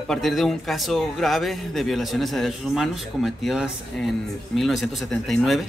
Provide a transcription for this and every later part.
a partir de un caso grave de violaciones a derechos humanos cometidas en 1979,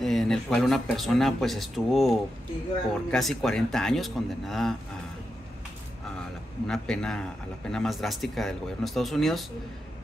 en el cual una persona pues estuvo por casi 40 años condenada a, una pena, a la pena más drástica del gobierno de Estados Unidos.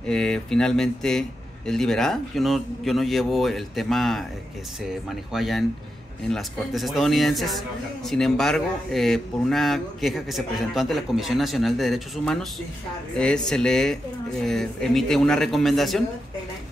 Eh, finalmente es liberada. Yo no, yo no llevo el tema eh, que se manejó allá en, en las Cortes estadounidenses. Sin embargo, eh, por una queja que se presentó ante la Comisión Nacional de Derechos Humanos, eh, se le eh, emite una recomendación,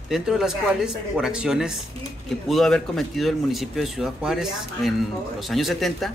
dentro de las cuales, por acciones que pudo haber cometido el municipio de Ciudad Juárez en los años 70,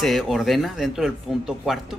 se ordena dentro del punto cuarto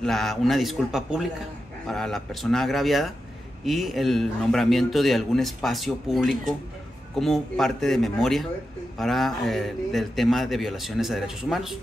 la, una disculpa pública para la persona agraviada y el nombramiento de algún espacio público como parte de memoria para eh, del tema de violaciones a derechos humanos.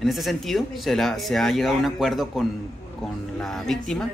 En este sentido, se, se ha llegado a un acuerdo con, con la víctima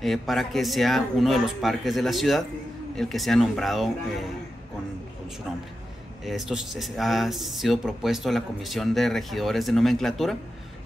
eh, para que sea uno de los parques de la ciudad el que sea nombrado eh, con, su nombre. Esto ha sido propuesto a la Comisión de Regidores de Nomenclatura,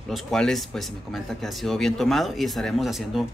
los cuales pues se me comenta que ha sido bien tomado y estaremos haciendo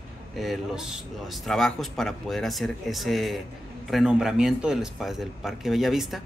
los, los trabajos para poder hacer ese renombramiento del, del Parque Bellavista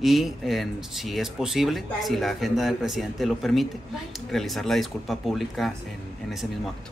y si es posible, si la agenda del presidente lo permite, realizar la disculpa pública en ese mismo acto.